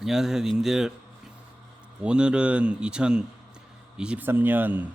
안녕하세요, 님들. 오늘은 2023년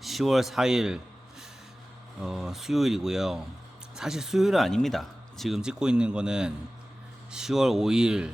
10월 4일 어, 수요일이고요. 사실 수요일은 아닙니다. 지금 찍고 있는 거는 10월 5일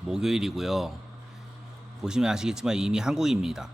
목요일이고요. 보시면 아시겠지만 이미 한국입니다.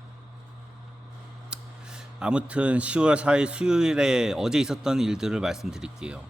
아무튼 10월 4일 수요일에 어제 있었던 일들을 말씀드릴게요.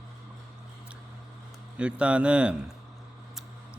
일단은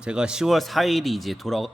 제가 10월 4일이 이제 돌아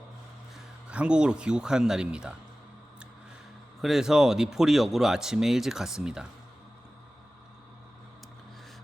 한국으로 귀국하는 날입니다. 그래서 니포리역으로 아침에 일찍 갔습니다.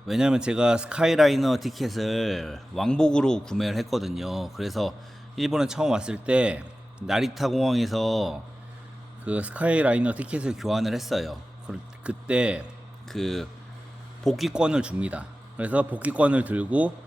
왜냐면 제가 스카이라이너 티켓을 왕복으로 구매를 했거든요. 그래서 일본에 처음 왔을 때 나리타 공항에서 그 스카이라이너 티켓을 교환을 했어요. 그- 그때 그 복귀권을 줍니다. 그래서 복귀권을 들고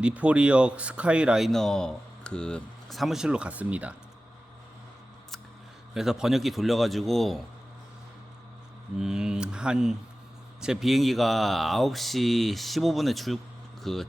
니포리역 스카이라이너 그 사무실로 갔습니다. 그래서 번역기 돌려가지고 음, 한 제 비행기가 9시 15분에 출, 그,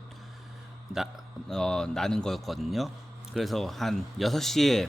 나, 어, 나는 거였거든요. 그래서 한 6시에,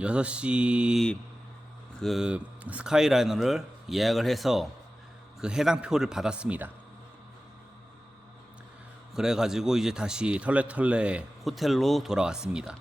6시 그 스카이라이너를 예약을 해서 그 해당 표를 받았습니다. 그래가지고 이제 다시 털레털레 호텔로 돌아왔습니다.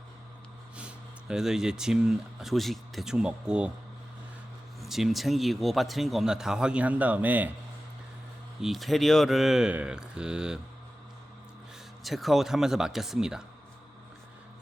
그래서 이제 짐 조식 대충 먹고 짐 챙기고 빠트린 거 없나 다 확인한 다음에 이 캐리어를 그 체크아웃 하면서 맡겼습니다.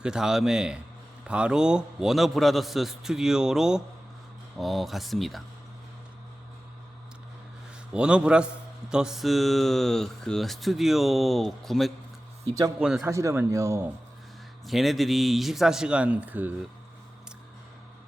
그 다음에 바로 워너 브라더스 스튜디오로 어, 갔습니다. 워너 브라 더스 그 스튜디오 구매 입장권을 사시려면요. 걔네들이 24시간 그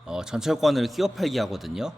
어, 전철권을 끼워 팔기 하거든요.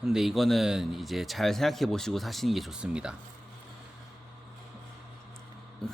근데 이거는 이제 잘 생각해 보시고 사시는 게 좋습니다.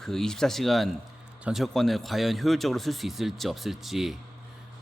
그 24시간 전철권을 과연 효율적으로 쓸 수 있을지 없을지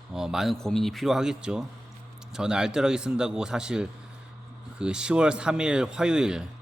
어, 많은 고민이 필요하겠죠. 저는 알뜰하게 쓴다고 사실 그 10월 3일 화요일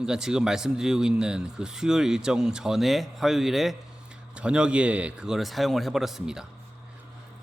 그러니까 지금 말씀드리고 있는 그 수요일 일정 전에 화요일에 저녁에 그거를 사용을 해버렸습니다.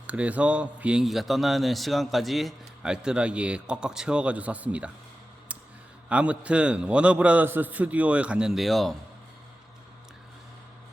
그래서 비행기가 떠나는 시간까지 알뜰하게 꽉꽉 채워가지고 썼습니다. 아무튼 워너브라더스 스튜디오에 갔는데요.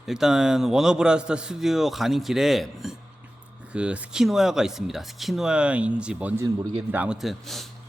일단 워너브라더스 스튜디오 가는 길에 그 스키노야가 있습니다. 스키노야인지 뭔지는 모르겠는데 아무튼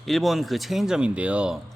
일본 그 체인점인데요.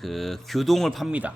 그 규동을 팝니다.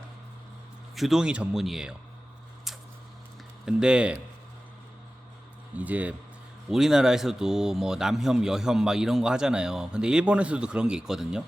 규동이 전문이에요. 근데 이제 우리나라에서도 뭐 남혐, 여혐 막 이런 거 하잖아요. 근데 일본에서도 그런 게 있거든요.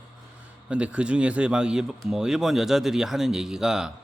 근데 그 중에서 막 뭐 일본 여자들이 하는 얘기가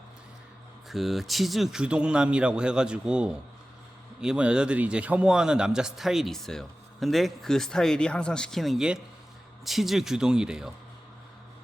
그 치즈 규동남이라고 해가지고 일본 여자들이 이제 혐오하는 남자 스타일이 있어요. 근데 그 스타일이 항상 시키는 게 치즈 규동이래요.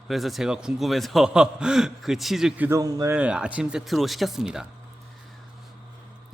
그래서 제가 궁금해서 그 치즈 규동을 아침 세트로 시켰습니다.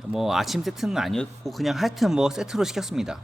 뭐 아침 세트는 아니었고 그냥 하여튼 뭐 세트로 시켰습니다.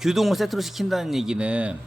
규동을 세트로 시킨다는 얘기는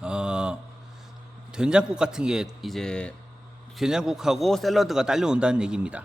어 된장국 같은 게 이제 된장국하고 샐러드가 딸려온다는 얘기입니다.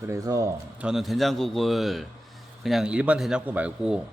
그래서 저는 된장국을 그냥 일반 된장국 말고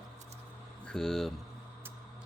그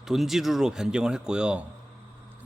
돈지루로 변경을 했고요.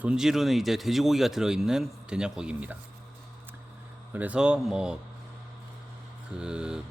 돈지루는 이제 돼지고기가 들어있는 된장국입니다. 그래서 뭐 그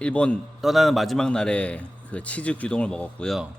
일본 떠나는 마지막 날에 그 치즈 규동을 먹었고요.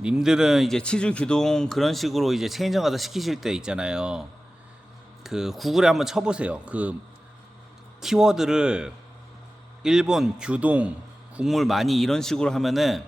님들은 이제 치즈 규동 그런 식으로 이제 체인점 가서 시키실 때 있잖아요. 그 구글에 한번 쳐보세요. 그 키워드를 일본 규동 국물 많이 이런 식으로 하면은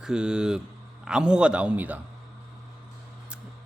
그 암호가 나옵니다.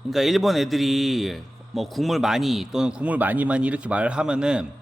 그러니까 일본 애들이 뭐 국물 많이 또는 국물 많이 많이 이렇게 말을 하면은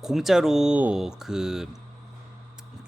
공짜로 그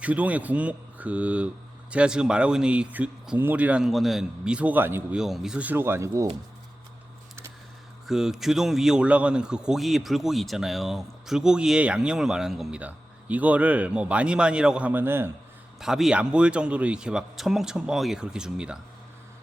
규동의 국물 그 제가 지금 말하고 있는 이 규- 국물이라는 거는 미소가 아니고요. 미소시로가 아니고 그 규동 위에 올라가는 그 고기 불고기 있잖아요. 불고기에 양념을 말하는 겁니다. 이거를 뭐 많이 많이라고 하면은 밥이 안 보일 정도로 이렇게 막 첨벙첨벙하게 그렇게 줍니다.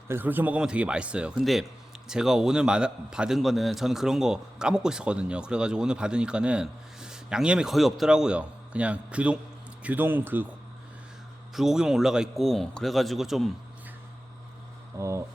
그래서 그렇게 먹으면 되게 맛있어요. 근데 제가 오늘 마- 받은 거는 저는 그런 거 까먹고 있었거든요. 그래가지고 오늘 받으니까는 양념이 거의 없더라고요. 그냥 규동 규동 그 불고기만 올라가 있고 그래가지고 좀 어.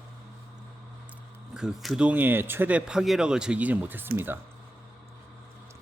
그 규동의 최대 파괴력을 즐기지 못했습니다.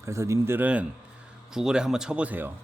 그래서 님들은 구글에 한번 쳐보세요.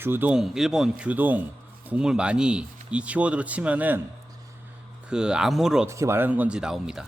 규동, 일본 규동, 국물 많이 이 키워드로 치면은 그 암호를 어떻게 말하는 건지 나옵니다.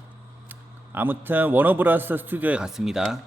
아무튼 워너브라더스 스튜디오에 갔습니다.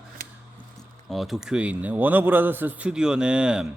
어, 도쿄에 있는 워너브라더스 스튜디오는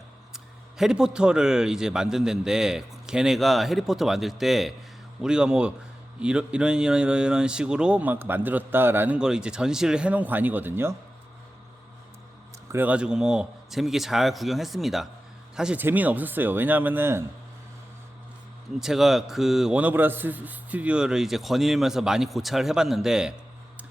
해리포터를 이제 만든 데인데 걔네가 해리포터 만들 때 우리가 뭐 이런 이런 이런, 이런 식으로 막 만들었다라는 걸 이제 전시를 해놓은 관이거든요. 그래가지고 뭐 재밌게 잘 구경했습니다. 사실 재미는 없었어요. 왜냐하면은 제가 그 워너브라스 스튜디오를 이제 거닐면서 많이 고찰을 해봤는데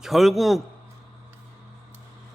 결국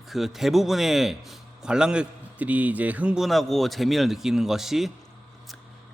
그 대부분의 관람객들이 이제 흥분하고 재미를 느끼는 것이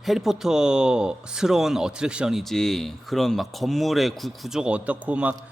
해리포터스러운 어트랙션이지 그런 막 건물의 구, 구조가 어떻고 막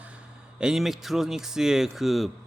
애니메트로닉스의 그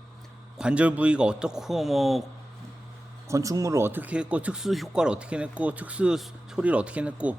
관절 부위가 어떻고 뭐 건축물을 어떻게 했고 특수 효과를 어떻게 냈고 특수 소리를 어떻게 냈고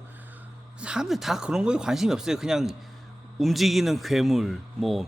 사람들 다 그런 거에 관심이 없어요. 그냥 움직이는 괴물 뭐뭐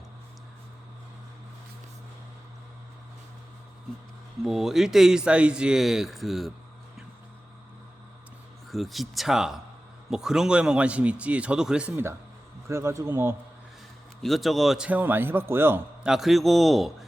1대1 사이즈의 그, 그 기차 뭐 그런 거에만 관심이 있지. 저도 그랬습니다. 그래 가지고 뭐 이것저것 체험을 많이 해 봤고요. 아 그리고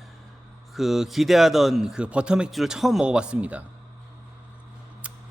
그 기대하던 그 버터 맥주를 처음 먹어봤습니다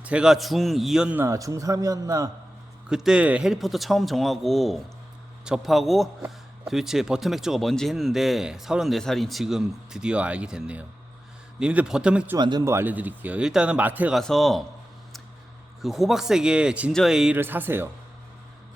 제가 중2였나 중3이었나 그때 해리포터 처음 정하고 접하고 도대체 버터 맥주가 뭔지 했는데 34살인 지금 드디어 알게 됐네요 님들 버터 맥주 만드는 법 알려드릴게요. 일단은 마트에 가서 그 호박색의 진저 에일을 사세요.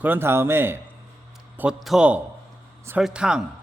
그런 다음에 버터, 설탕,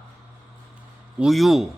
우유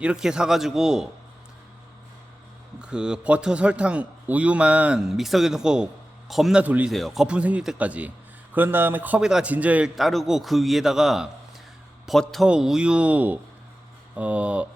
이렇게 사가지고 그 버터, 설탕, 우유만 믹서기에 넣고 겁나 돌리세요. 거품 생길 때까지. 그런 다음에 컵에다가 진저 에일 따르고 그 위에다가 버터, 우유, 어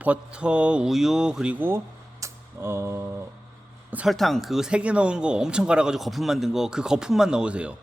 버터, 우유 그리고 어 설탕 그 세 개 넣은 거 엄청 갈아가지고 거품 만든 거 그 거품만 넣으세요.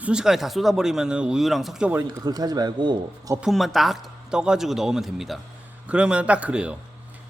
순식간에 다 쏟아버리면은 우유랑 섞여버리니까 그렇게 하지 말고 거품만 딱 떠가지고 넣으면 됩니다. 그러면 딱 그래요.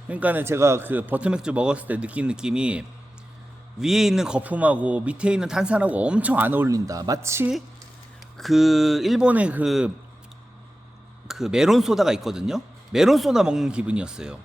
그러니까는 제가 그 버터맥주 먹었을 때 느낀 느낌이 위에 있는 거품하고 밑에 있는 탄산하고 엄청 안 어울린다. 마치 그 일본의 그, 그 메론 소다가 있거든요. 메론 소다 먹는 기분이었어요.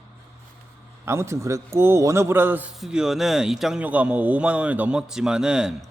아무튼 그랬고 워너브라더 스튜디오는 입장료가 뭐 5만 원을 넘었지만은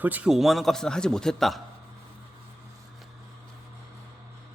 솔직히 5만 원 값은 하지 못했다.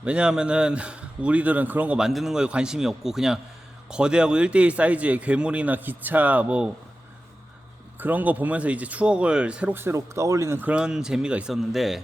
왜냐하면은 우리들은 그런 거 만드는 거에 관심이 없고 그냥 거대하고 1대1 사이즈의 괴물이나 기차 뭐 그런 거 보면서 이제 추억을 새록새록 떠올리는 그런 재미가 있었는데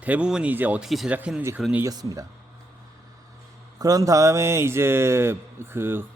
대부분이 이제 어떻게 제작했는지 그런 얘기였습니다. 그런 다음에 이제 그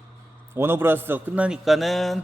워너브라더스가 끝나니까는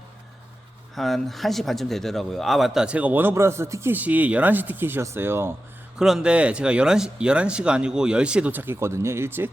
한 1시 반쯤 되더라고요. 아, 맞다. 제가 워너브라더스 티켓이 11시 티켓이었어요. 그런데 제가 11시, 11시가 아니고 10시에 도착했거든요. 일찍.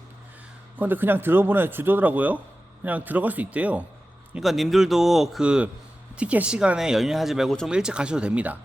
그런데 그냥 들어보내 주더라고요. 그냥 들어갈 수 있대요. 그러니까 님들도 그 티켓 시간에 연연하지 말고 좀 일찍 가셔도 됩니다.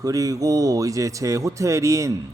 그리고 이제 제 호텔인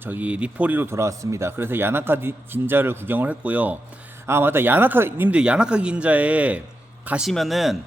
저기 니포리로 돌아왔습니다. 그래서 야나카 니- 긴자를 구경을 했고요. 아 맞다 야나카 님들 야나카 긴자에 가시면은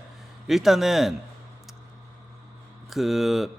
일단은 그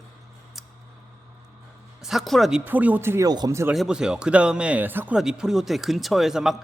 사쿠라 니포리 호텔이라고 검색을 해보세요. 그 다음에 사쿠라 니포리 호텔 근처에서 막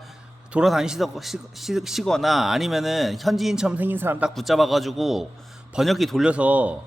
돌아다니시거나 아니면은 현지인처럼 생긴 사람 딱 붙잡아가지고 번역기 돌려서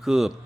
그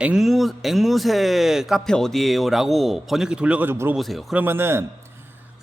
앵무 앵무새 카페 어디에요라고 번역기 돌려가지고 물어보세요. 그러면은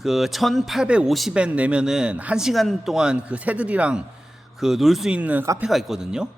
그 1,850엔 내면은 한 시간 동안 그 새들이랑 그 놀 수 있는 카페가 있거든요.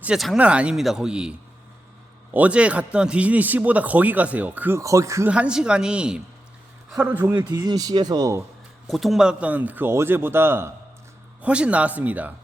진짜 장난 아닙니다 거기. 어제 갔던 디즈니 시보다 거기 가세요. 그 거기 그한 시간이 하루 종일 디즈니 시에서 고통받았던 그 어제보다 훨씬 나았습니다.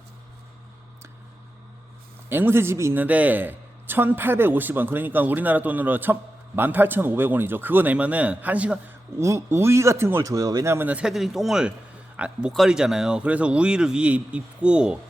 앵무새 집이 있는데 1,850원 그러니까 우리나라 돈으로 천, 18,500원이죠. 그거 내면은 한 시간 우, 우이 같은 걸 줘요. 왜냐면은 새들이 똥을 아- 못 가리잖아요. 그래서 우이를 위에 입- 입고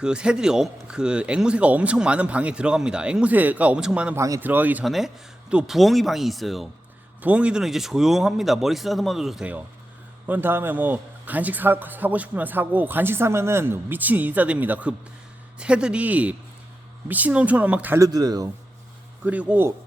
그 새들이 엄, 그 앵무새가 엄청 많은 방에 들어갑니다. 앵무새가 엄청 많은 방에 들어가기 전에 또 부엉이 방이 있어요. 부엉이들은 이제 조용합니다. 머리 쓰다듬어도 돼요. 그런 다음에 뭐 간식 사, 사고 싶으면 사고 간식 사면은 미친 인싸됩니다. 그 새들이 미친놈처럼 막 달려들어요. 그리고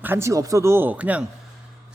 간식 없어도 그냥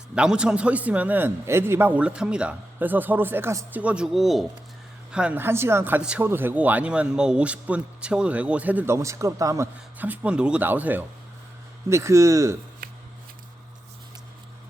나무처럼 서 있으면은 애들이 막 올라탑니다. 그래서 서로 셀카스 찍어주고 한 1시간 가득 채워도 되고 아니면 뭐 50분 채워도 되고 새들 너무 시끄럽다 하면 30분 놀고 나오세요. 근데 그,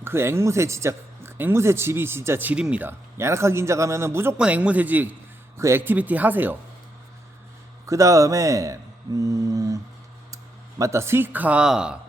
그 앵무새 진짜, 앵무새 집이 진짜 질입니다. 야나카 긴자 가면은 무조건 앵무새 집 그 액티비티 하세요. 그 다음에, 음, 맞다. 스이카,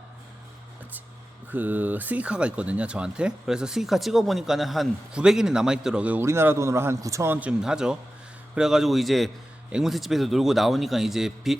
그 스이카가 있거든요 저한테 그래서 스이카 찍어보니까는 한 900엔이 남아있더라고요 우리나라 돈으로 한 9천원쯤 하죠 그래가지고 이제 앵무새 집에서 놀고 나오니까 이제 비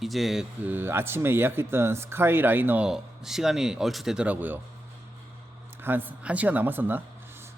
이제 그 아침에 예약했던 스카이라이너 시간이 얼추 되더라고요 한, 한 시간 남았었나?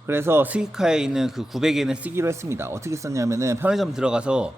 그래서 스이카에 있는 그 900엔을 쓰기로 했습니다 어떻게 썼냐면은 편의점 들어가서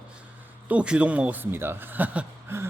또 규동 먹었습니다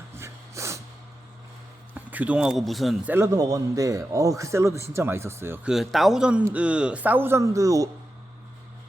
규동하고 무슨 샐러드 먹었는데 어 그 샐러드 진짜 맛있었어요. 그 사우전드 사우전드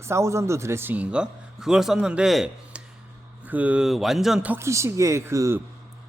사우전드 드레싱인가 그걸 썼는데 그 완전 터키식의 그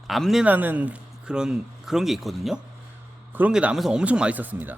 암내 나는 그런 그런 게 있거든요. 그런 게 나면서 엄청 맛있었습니다.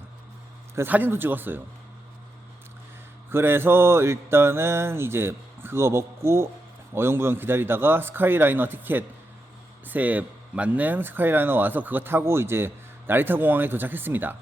그래서 사진도 찍었어요. 그래서 일단은 이제 그거 먹고 어영부영 기다리다가 스카이라이너 티켓에 맞는 스카이라이너 와서 그거 타고 이제 나리타 공항에 도착했습니다.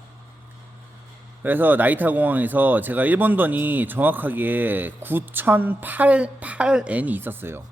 그래서 나리타 공항에서 제가 일본 돈이 정확하게 9,008엔이 있었어요.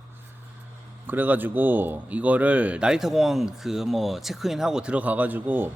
그래가지고 이거를 나리타 공항 그 뭐 체크인하고 들어가가지고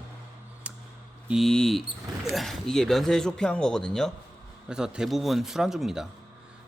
이 이게 면세 쇼핑한 거거든요. 그래서 대부분 술안주입니다.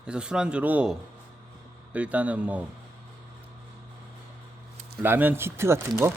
그래서 술안주로 일단은 뭐 라면 키트 같은 거.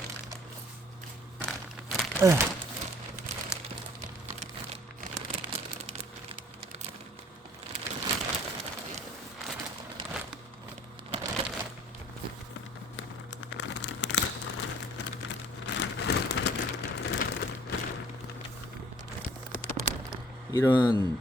이런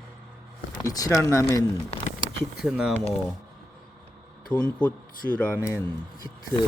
이치란 라멘 키트나 뭐 돈코츠 라멘 키트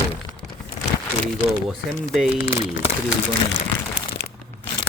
그리고 뭐 센베이 그리고 이거는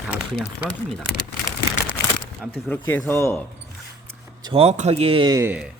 다 그냥 술안주입니다. 아무튼 그렇게 해서 정확하게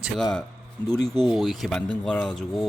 제가 노리고 이렇게 만든 거라 가지고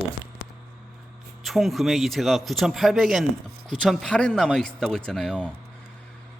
총 금액이 제가 9,800엔 9,008엔 남아 있다고 했잖아요.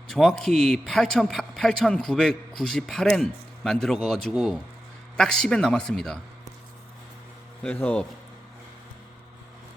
정확히 8,000 8,998엔 만들어 가지고 딱 10엔 남았습니다. 그래서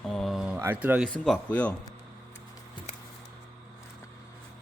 어, 알뜰하게 쓴 것 같고요.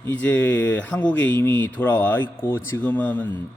이제 한국에 이미 돌아와 있고 지금은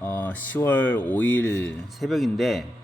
어, 10월 5일 새벽인데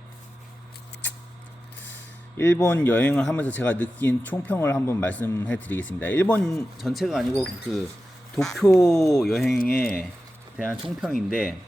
일본 여행을 하면서 제가 느낀 총평을 한번 말씀해 드리겠습니다. 일본 전체가 아니고 그 도쿄 여행에 대한 총평인데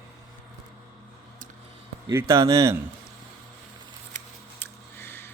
일단은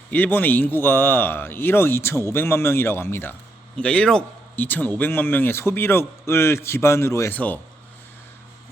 일본의 인구가 1억 2,500만 명이라고 합니다. 그러니까 1억 2,500만 명의 소비력을 기반으로 해서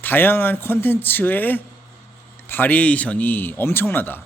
다양한 컨텐츠의 바리에이션이 엄청나다.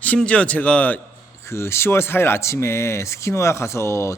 심지어 제가 그 10월 4일 아침에 스키노야 가서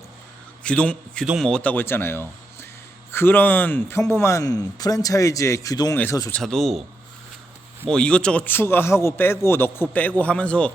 규동 규동 먹었다고 했잖아요. 그런 평범한 프랜차이즈의 규동에서조차도 뭐 이것저것 추가하고 빼고 넣고 빼고 하면서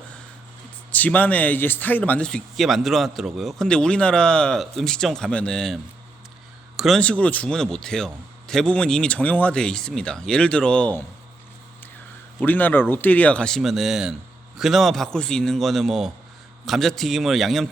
집안에 이제 스타일을 만들 수 있게 만들어 놨더라고요. 근데 우리나라 음식점 가면은 그런 식으로 주문을 못 해요. 대부분 이미 정형화되어 있습니다. 예를 들어 우리나라 롯데리아 가시면은 그나마 바꿀 수 있는 거는 뭐 감자튀김을 양념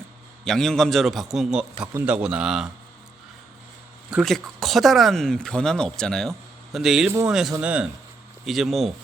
양념 감자로 바꾼 거 바꾼다거나 그렇게 커다란 변화는 없잖아요. 근데 일본에서는 이제 뭐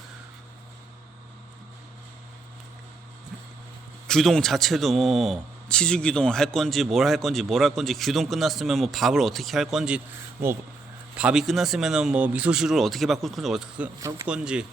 규동 자체도 뭐 치주 규동을 할 건지 뭘 할 건지 뭘 할 건지 규동 끝났으면 뭐 밥을 어떻게 할 건지 뭐 밥이 끝났으면은 뭐 미소시루를 어떻게 바꿀 건지 어떻게 바꿀 건지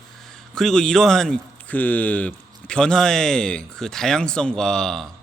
그리고 이러한 그 변화의 그 다양성과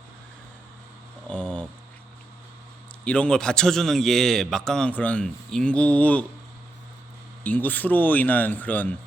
어 이런 걸 받쳐주는 게 막강한 그런 인구 인구 수로 인한 그런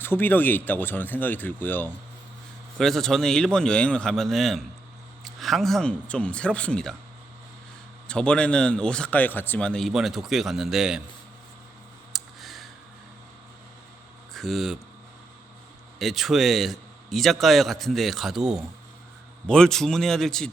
소비력에 있다고 저는 생각이 들고요. 그래서 저는 일본 여행을 가면은 항상 좀 새롭습니다. 저번에는 오사카에 갔지만은 이번에 도쿄에 갔는데 그 애초에 이자카야 같은 데 가도 뭘 주문해야 될지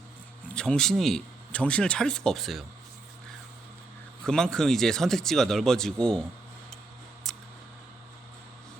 정신이 정신을 차릴 수가 없어요. 그만큼 이제 선택지가 넓어지고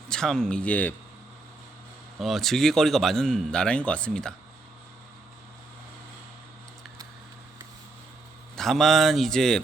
참 이제 어, 즐길 거리가 많은 나라인 것 같습니다. 다만 이제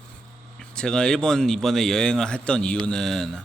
제가 일본 이번에 여행을 했던 이유는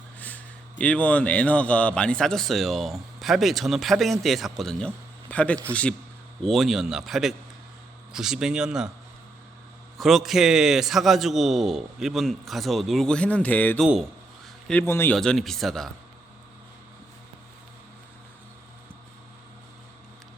일본 엔화가 많이 싸졌어요. 800 저는 800엔대에 샀거든요. 895원이었나 890엔이었나 그렇게 사가지고 일본 가서 놀고 했는데도 일본은 여전히 비싸다.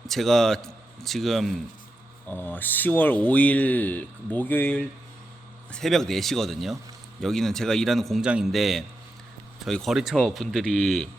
제가 지금 어 10월 5일 목요일 새벽 4시거든요. 여기는 제가 일하는 공장인데 저희 거래처 분들이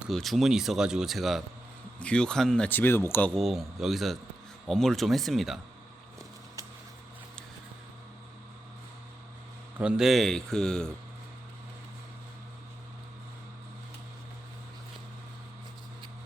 그 주문이 있어가지고 제가 교육하는 날 집에도 못 가고 여기서 업무를 좀 했습니다. 그런데 그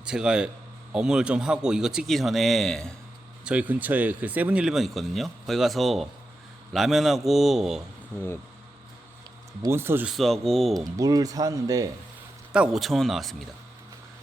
제가 업무를 좀 하고 이거 찍기 전에 저희 근처에 그 세븐일레븐 있거든요. 거기 가서 라면하고 그 몬스터 주스하고 물 사왔는데 딱 5천 원 나왔습니다.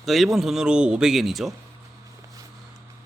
그러니까 일본 돈으로 500엔이죠.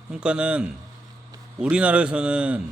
그러니까는 우리나라에서는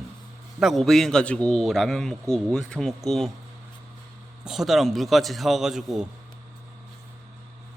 딱 500엔 가지고 라면 먹고 몬스터 먹고 커다란 물까지 사와가지고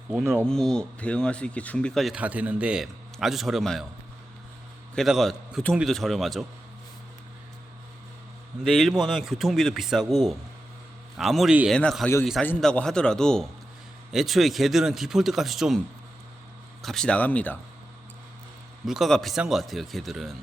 오늘 업무 대응할 수 있게 준비까지 다 되는데 아주 저렴해요. 게다가 교통비도 저렴하죠. 근데 일본은 교통비도 비싸고 아무리 엔화 가격이 싸진다고 하더라도 애초에 걔들은 디폴트 값이 좀 값이 나갑니다. 물가가 비싼 것 같아요, 걔들은.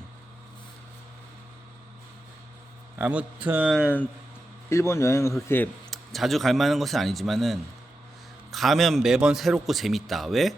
아무튼 일본 여행은 그렇게 자주 갈 만한 것은 아니지만은 가면 매번 새롭고 재밌다. 왜?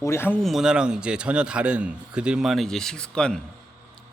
우리 한국 문화랑 이제 전혀 다른 그들만의 이제 식습관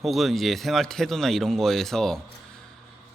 혹은 이제 생활 태도나 이런 거에서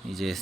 이제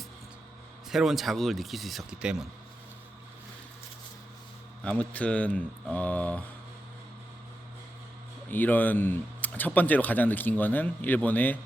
새로운 자극을 느낄 수 있었기 때문. 아무튼 어 이런 첫 번째로 가장 느낀 거는 일본의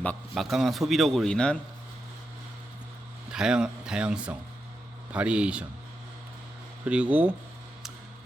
막, 막강한 소비력으로 인한 다양 다양성, 바리에이션. 그리고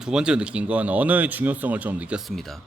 두 번째로 느낀 건 언어의 중요성을 좀 느꼈습니다.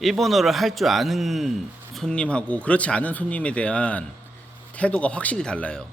일본어를 할 줄 아는 손님하고 그렇지 않은 손님에 대한 태도가 확실히 달라요.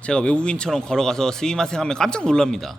제가 외국인처럼 걸어가서 스이마생 하면 깜짝 놀랍니다.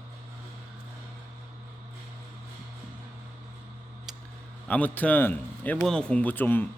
아무튼 일본어 공부 좀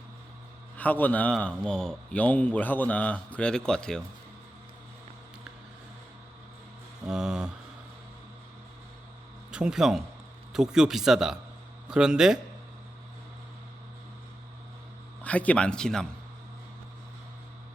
하거나 뭐 영어 공부를 하거나 그래야 될 것 같아요. 어, 총평 도쿄 비싸다. 그런데 할 게 많긴 함.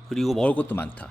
그리고 먹을 것도 많다.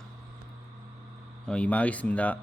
어, 이만하겠습니다.